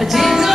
A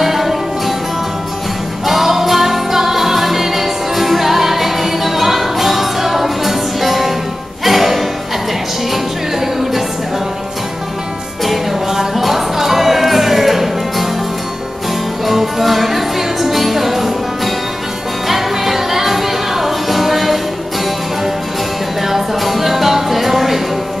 bells on the bobtail ring.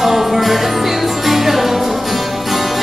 over the fields we go,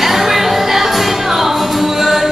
and we're laughing all the way.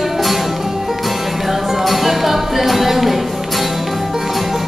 The bells of the they ring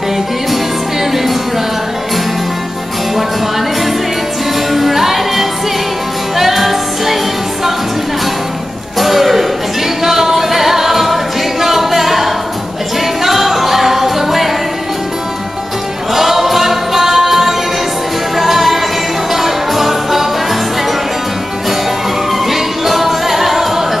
making the spirits cry. What fun is it to ride and sing.